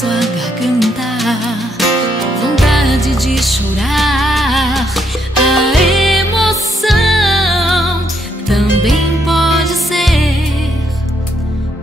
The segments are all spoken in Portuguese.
sua garganta, vontade de chorar. A emoção também pode ser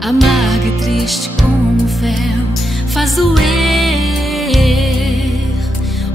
amarga e triste como o fel, faz doer.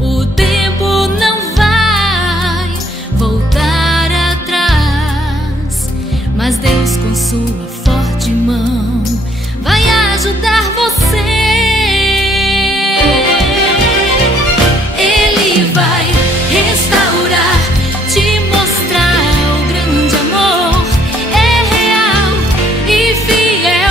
O tempo não vai voltar atrás, mas Deus com sua força.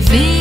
Vem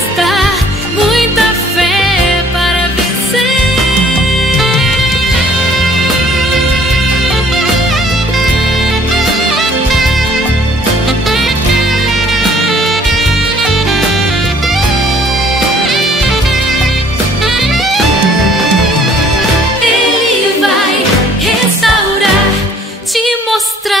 nuestra